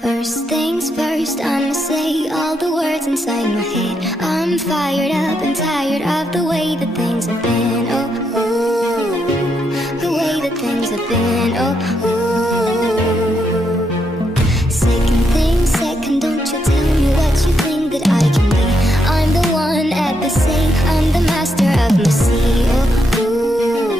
First things first, I'ma say all the words inside my head. I'm fired up and tired of the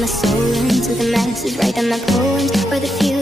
my soul into the masses, writing my poems for the few